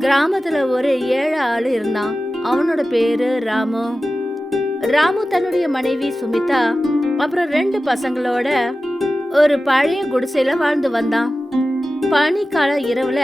கிராமத்துல ஒரு ஏழை ஆளு இருந்தான். அவனோட பேரு ராமு. ராமு தன்னுடைய மனைவி சுமிதா அப்புறம் ரெண்டு பசங்களோட ஒரு பழைய குடிசையில வாழ்ந்து வந்தான். பனிக்கால இரவுல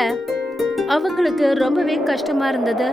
அவங்களுக்கு ரொம்பவே கஷ்டமா இருந்தது.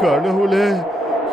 கடவுளே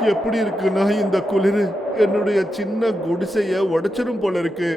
எப்படி இருக்குன்னா இந்த குளிர்? என்னுடைய சின்ன குடிசைய உடைச்சிரும் போல இருக்கு.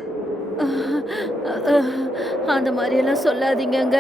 அந்த மாதிரியெல்லாம் சொல்லாதீங்கங்க.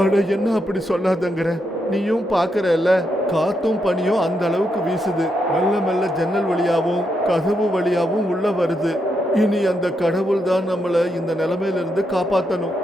அட என்ன அப்படி சொல்லாதங்கிற? நீயும் பாக்குறல்ல காத்தும் பனியும் அந்த அளவுக்கு வீசுது. மெல்ல மெல்ல ஜன்னல் வழியாவும் கதவு வழியாவும் உள்ள வருது. இனி அந்த கடவுள் தான் நம்மள இந்த நிலைமையிலிருந்து காப்பாத்தணும்.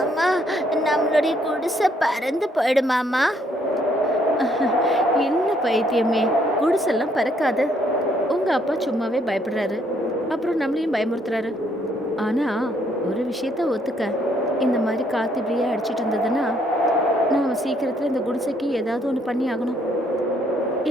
அம்மா நம்மளுடைய குடிசை பறந்து போயிடுமாமா என்ன பைத்தியமே குடிசெல்லாம் பறக்காது. உங்க அப்பா சும்மாவே பயப்படுறாரு. அப்புறம் நம்மளையும் பயமுறுத்துறாரு. ஆனா ஒரு விஷயத்த ஒத்துக்க. இந்த மாதிரி காற்று இப்படியே அடிச்சிட்டு இருந்ததுன்னா நாம் சீக்கிரத்தில் இந்த குடிசைக்கு ஏதாவது ஒன்று பண்ணி ஆகணும்.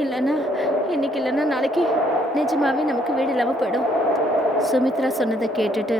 இல்லைன்னா இன்னைக்கு இல்லைன்னா நாளைக்கு நிஜமாவே நமக்கு வீடு இல்லாமல் போயிடும். சுமித்ரா சொன்னதை கேட்டுட்டு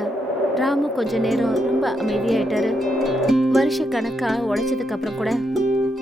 ராமு கொஞ்ச நேரம் ரொம்ப அமைதியாயிட்டாரு. வருஷ கணக்கா உழைச்சதுக்கு அப்புறம் கூட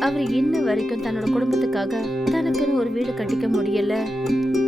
அவர் இன்ன வரைக்கும் தன்னோட குடும்பத்துக்காக தனக்குன்னு ஒரு வீடு கட்டிக்க முடியல.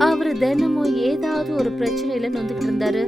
அவர் தினமும் ஏதாவது ஒரு பிரச்சனையில நொந்துகிட்டு இருந்தாரு.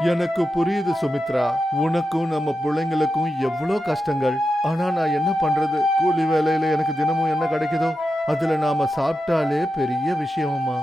எனக்கு புரியுது சுமித்ரா. உனக்கும் நம்ம பிள்ளைங்களுக்கும் எவ்வளோ கஷ்டங்கள். ஆனா நான் என்ன பண்றது? கூலி வேலையில எனக்கு தினமும் என்ன கிடைக்குதோ? அதுல நாம சாப்பிட்டாலே பெரிய விஷயமா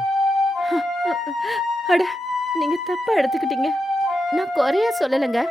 அட நீங்க தப்பா எடுத்துக்கிட்டீங்க. நான் குறைய சொல்லலைங்க.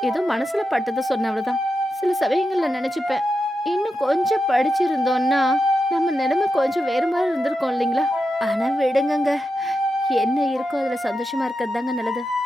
ஏதோ மனசுல பட்டதை சொன்னவளதான் சில சமயங்கள்ல நினைச்சுப்பேன். இன்னும் கொஞ்சம் படிச்சிருந்தோம்னா நம்ம நிலைமை கொஞ்சம் வேறு மாதிரி இருந்திருக்கோம் இல்லைங்களா? ஆனா விடுங்கங்க. என்ன இருக்கோ அதுல சந்தோஷமா இருக்கிறது தாங்க நல்லது.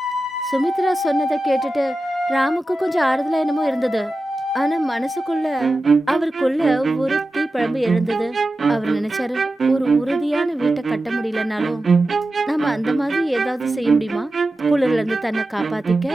சுமித்ரா சொன்னதை கேட்டுட்டு ராமுக்கு கொஞ்சம் ஆறுதலா என்னமோ இருந்தது. ஆனா மனசுக்குள்ள அவருக்குள்ள ஒரு தீப்பழம்பு எழுந்தது. அவர் நினைச்சாரு ஒரு உறுதியான வீட்டை கட்ட முடியலனாலும் நம்ம அந்த மாதிரி ஏதாவது செய்ய முடியுமா? குளிர்ல இருந்து தன்னை காப்பாத்திக்க.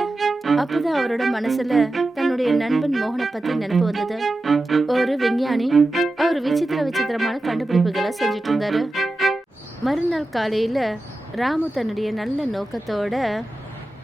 அப்பதான் அவரோட மனசுல தன்னுடைய நண்பன் மோகனை பத்தி நினைப்பு வந்தது. ஒரு விஞ்ஞானி அவர் விசித்திர விசித்திரமான கண்டுபிடிப்புகளை செஞ்சுட்டு இருந்தாரு. மறுநாள் காலையில ராமு தன்னுடைய நல்ல நோக்கத்தோட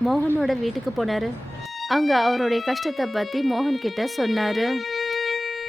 மோகனோட வீட்டுக்கு போனாரு. அங்க அவருடைய கஷ்டத்தை பத்தி மோகன் கிட்ட சொன்னாரு.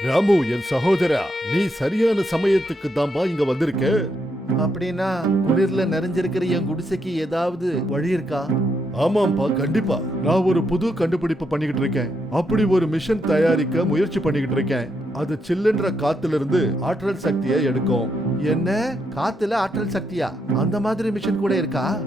ராமு என் சகோதரா நீ சரியான சமயத்துக்கு தான்பா இங்க வந்திருக்க? அப்படின்னா குளிர்ல நிறைஞ்சிருக்கிற என் குடிசைக்கு ஏதாவது வழி இருக்கா? ஆமாம்பா கண்டிப்பா. நான் ஒரு புது கண்டுபிடிப்பு பண்ணிக்கிட்டு இருக்கேன். அப்படி ஒரு மிஷன் தயாரிக்க முயற்சி பண்ணிக்கிட்டு இருக்கேன். அது சில்லுன்ற காத்துல இருந்து ஆற்றல் சக்தியை எடுக்கும். என்ன? காத்துல ஆற்றல் சக்தியா? அந்த மாதிரி மிஷன் கூட இருக்கா?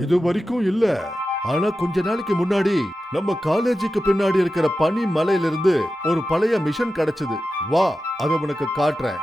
இது வரைக்கும் இல்ல. ஆனா கொஞ்ச நாளைக்கு முன்னாடி நம்ம காலேஜுக்கு பின்னாடி இருக்கிற பனி மலையிலிருந்து ஒரு பழைய மிஷன் கிடைச்சது. வா அதை உனக்கு காட்டுறேன்.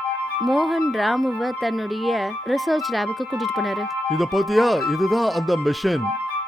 மோகன் ராமுவை தன்னுடைய ரிசர்ச் லேபுக்கு கூட்டிட்டு போனாரு. இத பாத்தியா இதுதான் அந்த மிஷன்.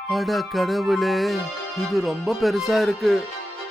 அட கடவுளே இது ரொம்ப பெருசா இருக்கு.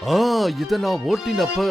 ஆ இத நான் ஓட்டினப்ப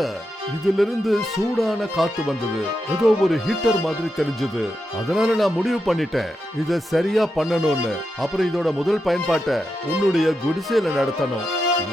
இதிலிருந்து சூடான காத்து வந்தது. ஏதோ ஒரு ஹீட்டர் மாதிரி தெரிஞ்சது. அதனால நான் முடிவு பண்ணிட்டேன். இத சரியா பண்ணணும்னு. அப்புறம் இதோட முதல் பயன்பாட்டை உன்னுடைய குடிசையில நடத்தணும்.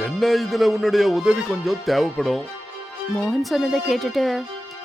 என்ன இதுல உன்னுடைய உதவி கொஞ்சம் தேவைப்படும்? மோகன் சொன்னதை கேட்டுட்டு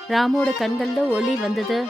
ராமோட கண்கள்ல ஒளி வந்தது.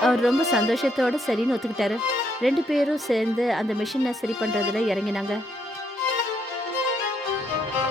அவர் ரொம்ப சந்தோஷத்தோட சரின்னு ஒத்துக்கிட்டாரு. ரெண்டு பேரும் சேர்ந்து அந்த மிஷினை சரி பண்றதுல இறங்கினாங்க.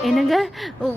என்னங்க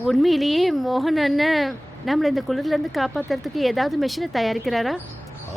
உண்மையிலேயே மோகன் அண்ணன் நம்மளை இந்த குளிர்ல இருந்து காப்பாத்துறதுக்கு ஏதாவது மிஷினை தயாரிக்கிறாரா?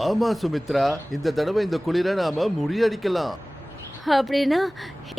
ஆமா சுமித்ரா இந்த தடவை இந்த குளிர நாம முறியடிக்கலாம் அப்படின்னா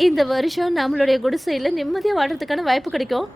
இந்த வருஷம் நம்மளுடைய குடிசையில நிம்மதியா வாழ்றதுக்கான வாய்ப்பு கிடைக்கும்.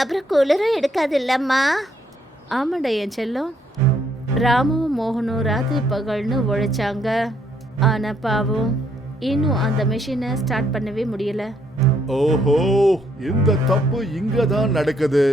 அப்புறம் குளிரும் எடுக்காது இல்லம்மா. ஆமாண்டா என் செல்லம். ராமுவும் மோகனும் ராத்திரி பகல்னு உழைச்சாங்க. ஆனா பாவம் இன்னும் அந்த மிஷினை ஸ்டார்ட் பண்ணவே முடியல. ஓஹோ இந்த தப்பு இங்க தான் நடக்குது.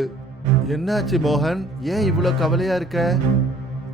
என்னாச்சு மோகன்? ஏன் இவ்வளவு கவலையா இருக்க?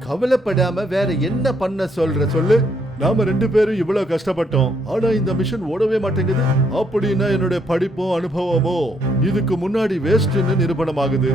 கவலைப்படாம வேற என்ன பண்ண சொல்ற? சொல்லு. நாம ரெண்டு பேரும் இவ்வளவு கஷ்டப்பட்டோம். ஆனா இந்த மிஷன் ஓடவே மாட்டேங்குது. அப்படின்னா என்னுடைய படிப்போ அனுபவமோ இதுக்கு முன்னாடி வேஸ்ட்னு நிரூபணமாகுது.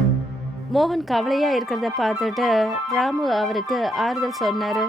மோகன் கவலையா இருக்கிறத பார்த்துட்டு ராமு அவருக்கு ஆறுதல் சொன்னாரு.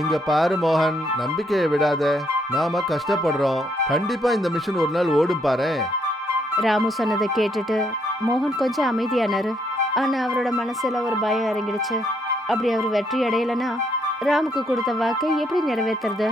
இங்க பாரு மோகன் நம்பிக்கையை விடாத. நாம கஷ்டப்படுறோம். கண்டிப்பா இந்த மிஷின் ஒரு நாள் ஓடும் பாரு. ராமு சொன்னதை கேட்டுட்டு மோகன் கொஞ்சம் அமைதியானாரு. ஆனா அவரோட மனசுல ஒரு பயம் இறங்கிடுச்சு. அப்படி அவர் வெற்றி அடையலைன்னா ராமுக்கு கொடுத்த வாக்கை எப்படி நிறைவேத்துறது?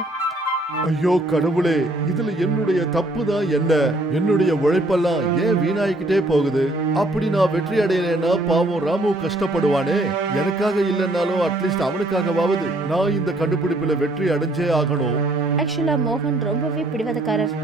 ஐயோ கடவுளே இதுல என்னுடைய தப்பு தான் என்ன? என்னுடைய உழைப்பெல்லாம் ஏன் வீணாயிக்கிட்டே போகுது? அப்படி நான் வெற்றி அடையலைன்னா பாவம் ராமு கஷ்டப்படுவானே. எனக்காக இல்லைன்னாலும் அட்லீஸ்ட் அவனுக்காகவாவது நான் இந்த கண்டுபிடிப்புல வெற்றி அடைஞ்சே ஆகணும். ஆக்சுவலா மோகன் ரொம்பவே பிடிவாதக்காரர்.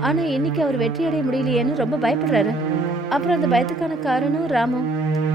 ஆனா இன்னைக்கு அவர் வெற்றி அடைய முடியலையேன்னு ரொம்ப பயப்படுறாரு. அப்புறம் அந்த பயத்துக்கான காரணம் ராமு.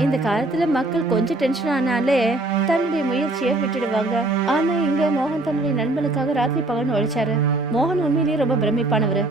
இந்த காலத்துல மக்கள் கொஞ்சம் டென்ஷன் ஆனாலே தன்னுடைய முயற்சியை விட்டுடுவாங்க. ஆனா இங்க மோகன் தன்னுடைய நண்பனுக்காக ராத்திரி பகல்னு உழைச்சாரு. மோகன் உண்மையிலேயே ரொம்ப பிரமிப்பானவர்.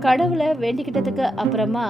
கடவுளை வேண்டிக்கிட்டதுக்கு அப்புறமா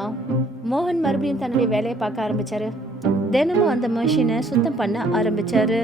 மோகன் மறுபடியும் தன்னுடைய வேலையை பார்க்க ஆரம்பிச்சாரு. தினமும் அந்த மிஷினை சுத்தம் பண்ண ஆரம்பிச்சாரு.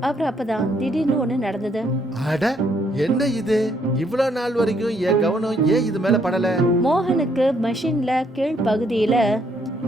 அப்புறம் அப்பதான் திடீர்னு ஒண்ணு நடந்தது. அட என்ன இது? இவ்வளவு நாள் வரைக்கும் என் கவனம் ஏன் இது மேல படல? மோகனுக்கு மெஷின்ல கீழ் பகுதியில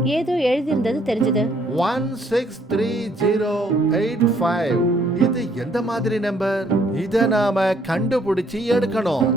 ஏதோ எழுதியிருந்தது தெரிஞ்சது. One six three zero eight five இது எந்த மாதிரி நம்பர் இத நாம கண்டுபிடிச்சு எடுக்கணும்.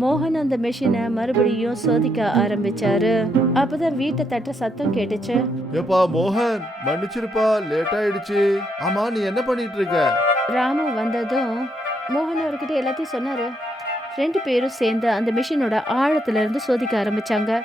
மோகன் அந்த மெஷினை மறுபடியும் சோதிக்க ஆரம்பிச்சாரு. அப்பதான் வீட்டை தட்டுற சத்தம் கேட்டுச்சு. ஏப்பா மோகன் மன்னிச்சிருப்பா லேட் ஆயிடுச்சு. ஆமா நீ என்ன பண்ணிட்டு இருக்க? ராமு வந்ததும் மோகன் அவர்கிட்ட எல்லாத்தையும் சொன்னாரு. ரெண்டு பேரும் சேர்ந்து அந்த மெஷினோட ஆழத்துல இருந்து சோதிக்க ஆரம்பிச்சாங்க.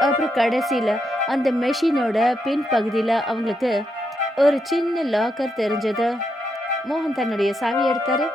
அப்புறம் கடைசியில அந்த மெஷினோட பின் பகுதியில அவங்களுக்கு ஒரு சின்ன லாக்கர் தெரிஞ்சது. மோகன் தன்னுடைய சாவியை எடுத்தாரு.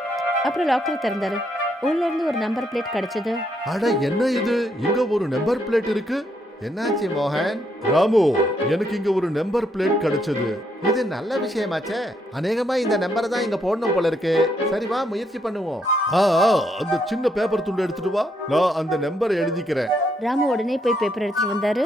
அப்புறம் லாக்கரை திறந்தாரு. உள்ள இருந்து ஒரு நம்பர் பிளேட் கிடைச்சது. அட என்ன இது? இங்க ஒரு நம்பர் பிளேட் இருக்கு. என்னாச்சு மோகன்? ராமு எனக்கு இங்க ஒரு நம்பர் பிளேட் கிடைச்சது. இது நல்ல விஷயமாச்சே. அநேகமா இந்த நம்பரை தான் இங்க போடணும் போல இருக்கு. சரி வா முயற்சி பண்ணுவோம். ஆ ஆ, அந்த சின்ன பேப்பர் துண்டு எடுத்துட்டு வா. நான் அந்த நம்பரை எழுதிக்கிறேன். ராமு உடனே போய் பேப்பர் எடுத்துட்டு வந்தாரு.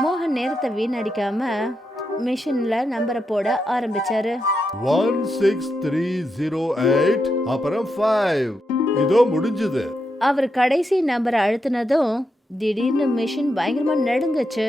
மோகன் நேரத்தை வீணடிக்காம மிஷின்ல நம்பரை போட ஆரம்பிச்சாரு. One six three zero eight அப்புறம் ஃபைவ் இதோ முடிஞ்சது. அவர் கடைசி நம்பரை அழுத்தினதும் திடீர்னு மிஷின் பயங்கரமா நடுங்குச்சு.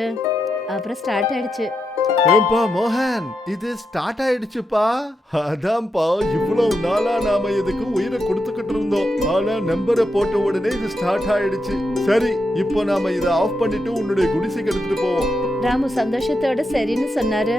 அப்புறம் ஸ்டார்ட் ஆயிடுச்சு. ஏம்பா மோகன் இது ஸ்டார்ட் ஆயிடுச்சுப்பா. அதான்ப்பா இவ்வளவு நாளா நாம இதுக்கு உயிரை கொடுத்துக்கிட்டு இருந்தோம். ஆனா நம்பரை போட்ட உடனே இது ஸ்டார்ட் ஆயிடுச்சு. சரி இப்போ நாம இதை ஆஃப் பண்ணிட்டு உன்னுடைய குடிசைக்கு எடுத்துட்டு போவோம். ராமு சந்தோஷத்தோட சரின்னு சொன்னாரு.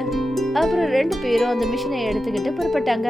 அப்புறம் ரெண்டு பேரும் அந்த மிஷினை எடுத்துக்கிட்டு புறப்பட்டாங்க.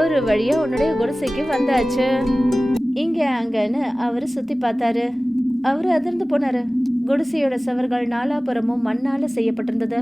ஒரு வழியா உன்னுடைய குடிசைக்கு வந்தாச்சு. இங்க அங்கன்னு அவரு சுத்தி பார்த்தாரு. அவரு அதிர்ந்து போனாரு. குடிசையோட சவர்கள் நாலாபுறமும் மண்ணால செய்யப்பட்டிருந்தது.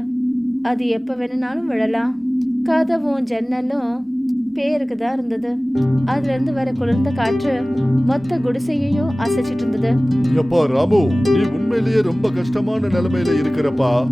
அது எப்போ வேணும்னாலும் விழலாம். கதவும் ஜன்னலும் பேருக்கு தான் இருந்தது. அதுல இருந்து வர குளிர்ந்த காற்று மொத்த குடிசையையும் அசைச்சிட்டு இருந்தது. எப்பா ராமு நீ உண்மையிலேயே ரொம்ப கஷ்டமான நிலைமையில இருக்கிறப்பா.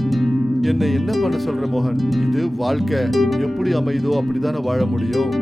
என்ன என்ன பண்ண சொல்ற மோகன்? இது வாழ்க்கை. எப்படி அமையுதோ அப்படிதானே வாழ முடியும்.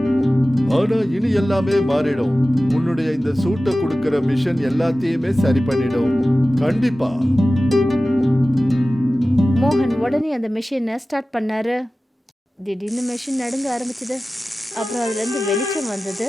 ஆனா இனி எல்லாமே மாறிடும். உன்னுடைய இந்த சூட்டை கொடுக்கிற மிஷன் எல்லாத்தையுமே சரி பண்ணிடும். கண்டிப்பா. உடனே அந்த மிஷினை ஸ்டார்ட் பண்ணாரு. திடீர்னு மிஷின் நடுங்க ஆரம்பிச்சது. அப்புறம் அதுலேருந்து வெளிச்சம் வந்தது.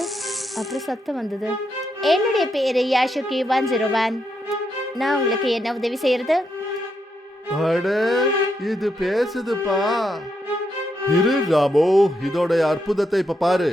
அப்புறம் சத்தம் வந்தது. என்னுடைய பேரு யாஷுகி ஒன் ஜீரோ ஒன். நான் உங்களுக்கு என்ன உதவி செய்யறது? அட இது பேசுதுப்பா. இரு ராமோ இதோட அற்புதத்தை இப்ப பாரு.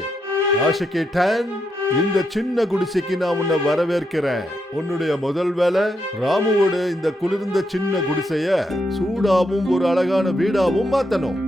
யாஷுகி டென் இந்த சின்ன குடிசைக்கு நான் உன்னை வரவேற்கிறேன். உன்னுடைய முதல் வேலை ராமுவோட இந்த குளிர்ந்த சின்ன குடிசைய சூடாவும் ஒரு அழகான வீடாவும் மாத்தணும்.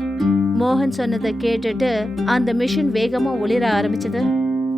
மோகன் சொன்னதை கேட்டுட்டு அந்த மிஷின் வேகமா ஒளிர ஆரம்பிச்சது.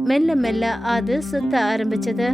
மெல்ல மெல்ல அது சுத்த ஆரம்பிச்சது.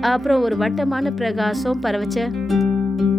அப்புறம் ஒரு வட்டமான பிரகாசம் பரவச்சு.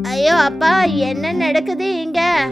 ஐயோ அப்பா என்ன நடக்குது இங்க?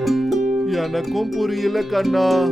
எனக்கும் புரியல கண்ணா.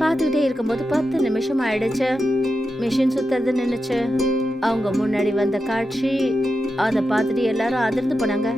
பார்த்துக்கிட்டே இருக்கும்போது பத்து நிமிஷம் ஆயிடுச்சு. மிஷின் சுத்துறது நின்னுச்சு அவங்க முன்னாடி வந்த காட்சி அதை பார்த்துட்டு எல்லாரும் அதிர்ந்து போனாங்க.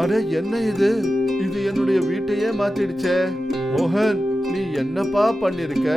அட என்ன இது? இது என்னுடைய வீட்டையே மாத்திடுச்சே. மோகன் நீ என்னப்பா பண்ணிருக்க?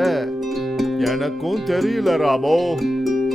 எனக்கும் தெரியல ராமோ.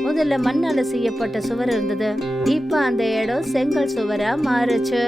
முதல்ல மண்ணால செய்யப்பட்ட சுவர் இருந்தது. இப்ப அந்த இடம் செங்கல் சுவரா மாறுச்சு.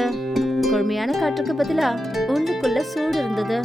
குழுமையான காற்றுக்கு பதிலா உள்ளுக்குள்ள சூடு இருந்தது.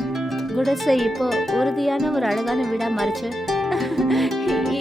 குடிசை இப்போ உறுதியான ஒரு அழகான வீடா மாறுச்சு.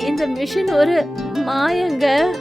இந்த மிஷின் ஒரு மாயங்க.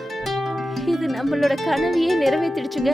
இது நம்மளோட கனவையே நிறைவேற்றிடுச்சுங்க.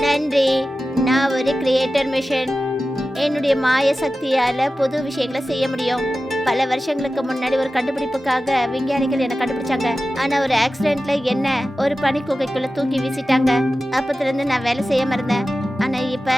நன்றி. நான் ஒரு கிரியேட்டர் மிஷன் என்னுடைய மாய சக்தியால புது விஷயங்களை செய்ய முடியும். பல வருஷங்களுக்கு முன்னாடி ஒரு கண்டுபிடிப்புக்காக விஞ்ஞானிகள் என்ன கண்டுபிடிச்சாங்க. ஆனா ஒரு ஆக்சிடென்ட்ல என்ன ஒரு பனி குகைக்குள்ள தூக்கி வீசிட்டாங்க. அப்பத்துல இருந்து நான் வேலை செய்ய மறந்தேன். ஆனா இப்ப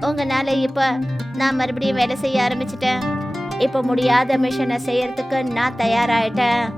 உங்கனால இப்ப நான் மறுபடியும் வேலை செய்ய ஆரம்பிச்சிட்டேன். இப்ப முடியாத மிஷனை செய்யறதுக்கு நான் தயாராயிட்டேன்.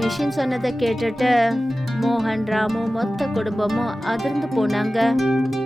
மிஷின் சொன்னதை கேட்டுட்டு மோகன் ராமு மொத்த குடும்பமும் அதிர்ந்து போனாங்க.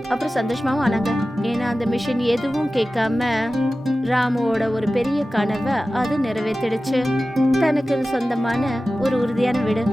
அப்புறம் சந்தோஷமாவும் ஆனாங்க. ஏன்னா அந்த மிஷின் எதுவும் கேட்காம ராமுவோட ஒரு பெரிய கனவை அது நிறைவேற்றிடுச்சு. தனக்கு சொந்தமான ஒரு உறுதியான வீடு.